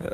Я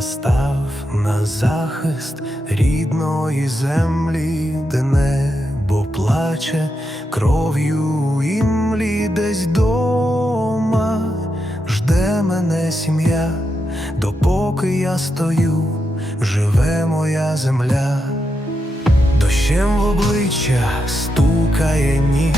став на захист рідної землі, де небо плаче кров'ю імлі десь дома, жде мене сім'я, допоки я стою, живе моя земля, дощем в обличчя стукає ніч,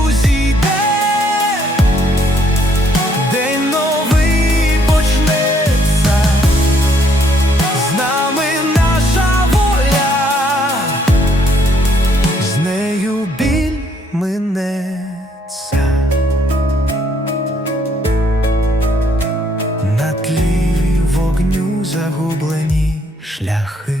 тлі вогню загублені шляхи.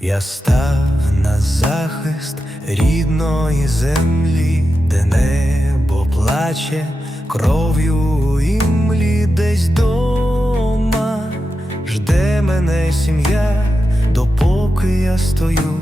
Я став на захист рідної землі, де небо плаче кров'ю імлі десь дома. Жде мене сім'я, допоки я стою,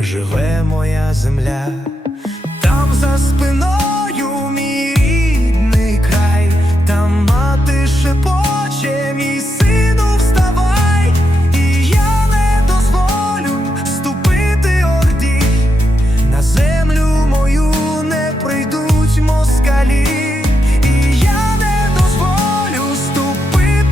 живе моя земля. Там за спиною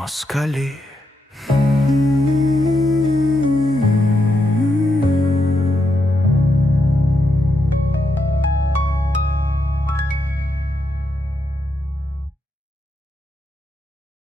москалі.